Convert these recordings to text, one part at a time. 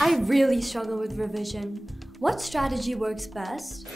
I really struggle with revision. What strategy works best?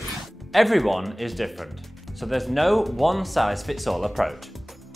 Everyone is different, so there's no one-size-fits-all approach.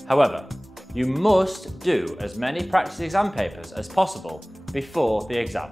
However, you must do as many practice exam papers as possible before the exam.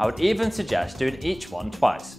I would even suggest doing each one twice.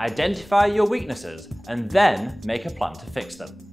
Identify your weaknesses and then make a plan to fix them.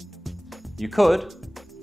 You could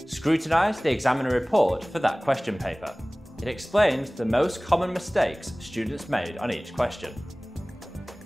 scrutinise the examiner report for that question paper. It explains the most common mistakes students made on each question.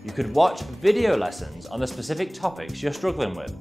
You could watch video lessons on the specific topics you're struggling with.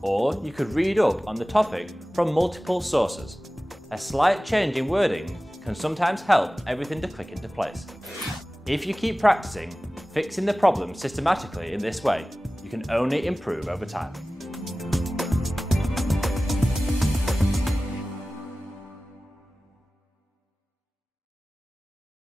Or you could read up on the topic from multiple sources. A slight change in wording can sometimes help everything to click into place. If you keep practicing, fixing the problem systematically in this way, you can only improve over time.